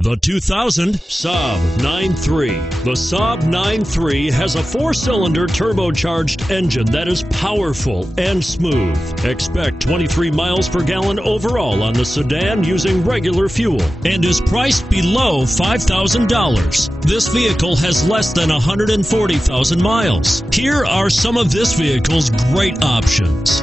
The 2000 Saab 9.3. The Saab 9.3 has a four-cylinder turbocharged engine that is powerful and smooth. Expect 23 miles per gallon overall on the sedan using regular fuel and is priced below $5,000. This vehicle has less than 140,000 miles. Here are some of this vehicle's great options.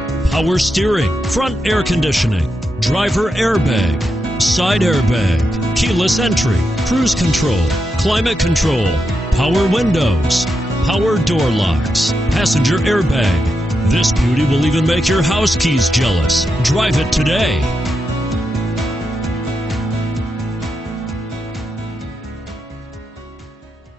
Power steering, front air conditioning, driver airbag, side airbag, keyless entry, cruise control, climate control, power windows, power door locks, passenger airbag. This beauty will even make your house keys jealous. Drive it today.